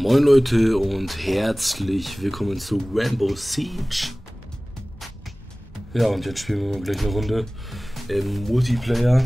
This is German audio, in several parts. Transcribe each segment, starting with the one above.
Moin Leute und herzlich willkommen zu Rainbow Siege. Ja, und jetzt spielen wir gleich eine Runde im Multiplayer.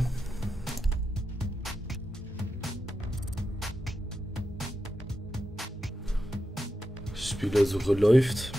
Spielersuche läuft.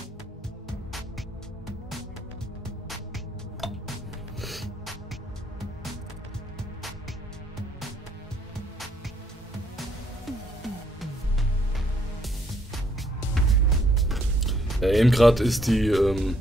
Eben gerade ist die ähm,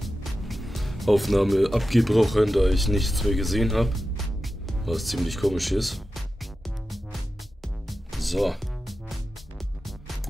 Aufnahme abgebrochen, da ich nichts mehr gesehen habe. Was ziemlich komisch ist. So.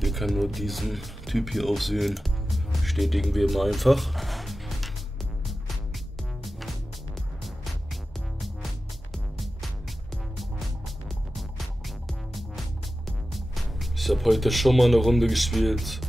Wir können nur diesen Typ hier auswählen. Bestätigen wir mal einfach. Ich habe heute schon mal eine Runde gespielt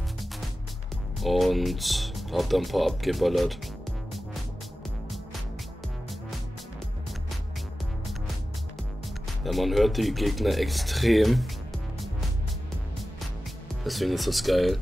und hab da ein paar abgeballert. Ja, man hört die Gegner extrem. Deswegen ist das geil.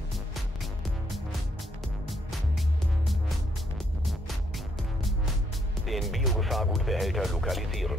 Den Biogefahrgutbehälter lokalisieren.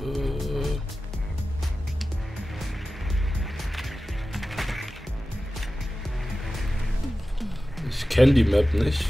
Äh, ich kenne die Map nicht.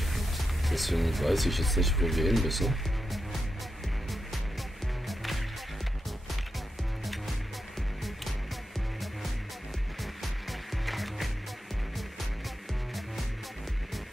Deswegen weiß ich jetzt nicht, wo wir hin müssen.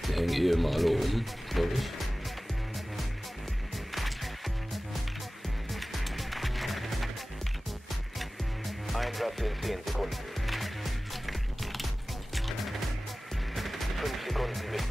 Die hängen eh immer alle oben, glaube ich.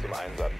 Zum Einsatz.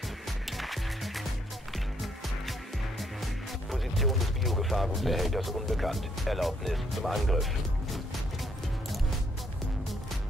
Position des Biogefahrgutbehälters unbekannt. Erlaubnis zum Angriff.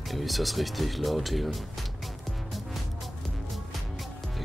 Irgendwie ist das richtig laut hier.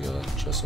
Egal, tschüss.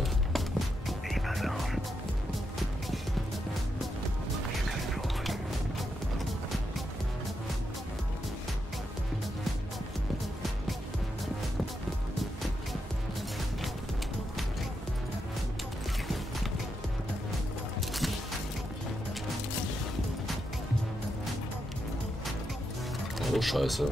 Scheiße.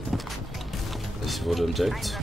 Ich wurde entdeckt.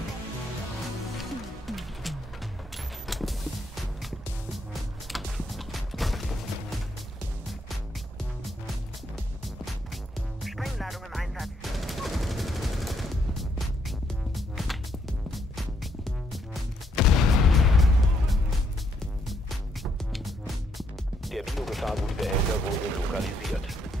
Der Biogefahrgutbehälter wurde lokalisiert.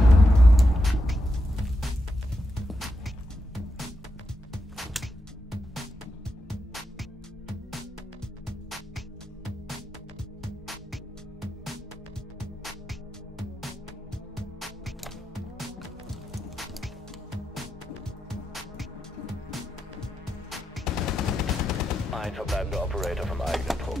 Ein verbleibender Operator vom eigenen Trupp.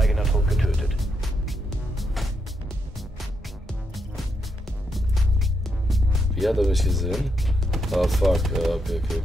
Eigener Trupp getötet. Wie hat er mich gesehen? Ah, fuck. Ja, okay, okay.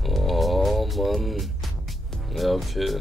okay. Oh, Mann. Ja, okay.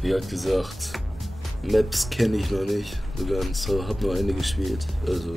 Wie halt gesagt, Maps kenne ich noch nicht so ganz, habe nur eine gespielt. Also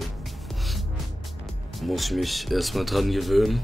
muss ich mich erstmal dran gewöhnen.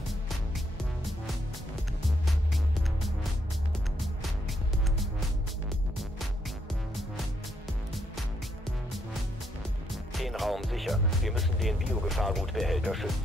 Den Raum sichern. Wir müssen den Biogefahrgutbehälter schützen.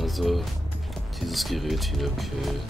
Also dieses Gerät hier, okay.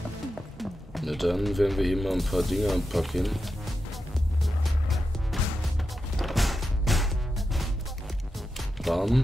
Na dann werden wir hier mal ein paar Dinge anpacken. Bam.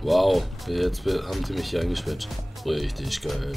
Wow, jetzt haben sie mich hier eingesperrt. Richtig geil.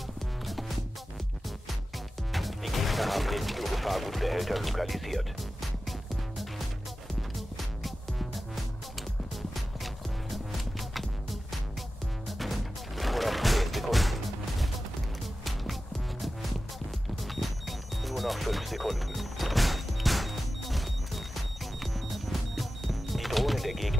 Die Gegner haben den Biogefahrgutbehälter lokalisiert.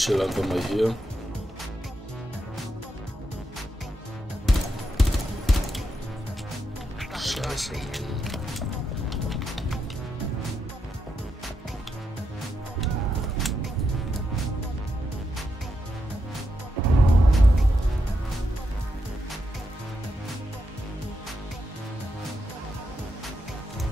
Chill einfach mal hier. Scheiße.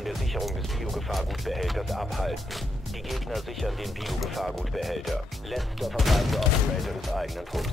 Von der Sicherung des Biogefahrgutbehälters abhalten. Die Gegner sichern den Biogefahrgutbehälter. Letzter verbleibende Operator des eigenen Trupps.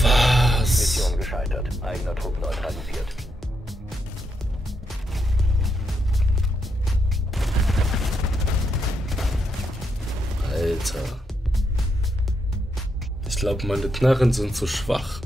Was? Mission gescheitert. Eigener Trupp neutralisiert. Alter. Ich glaube, meine Knarren sind zu schwach.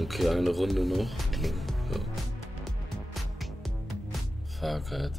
Okay, eine Runde noch. Ja. Fuck halt.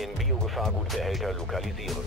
Den Biogefahrgutbehälter lokalisieren.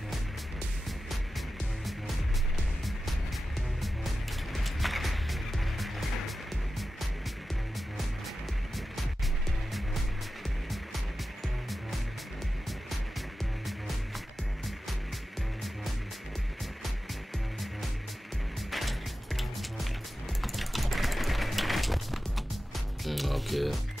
Hm, Okay.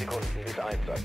Sekunden bis Einsatz.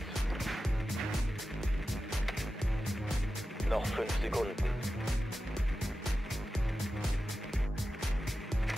Noch fünf Sekunden.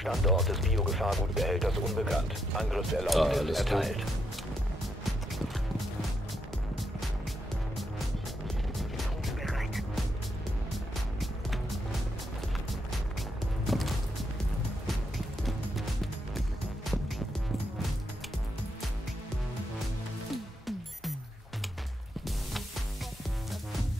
Standort des Biogefahrgutbehälters unbekannt. Ah, Angriffserlaubnis klar. erteilt.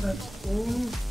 but all.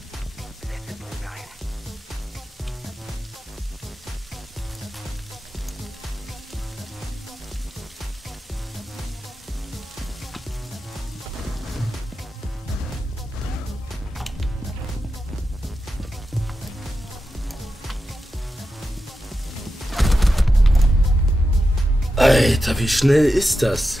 Alter, wie schnell ist das?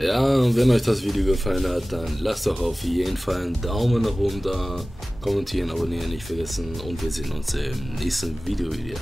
Ja, und wenn euch das Video gefallen hat, dann lasst doch auf jeden Fall einen Daumen nach oben da, kommentieren, abonnieren nicht vergessen und wir sehen uns im nächsten Video wieder.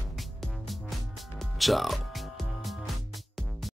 Ciao.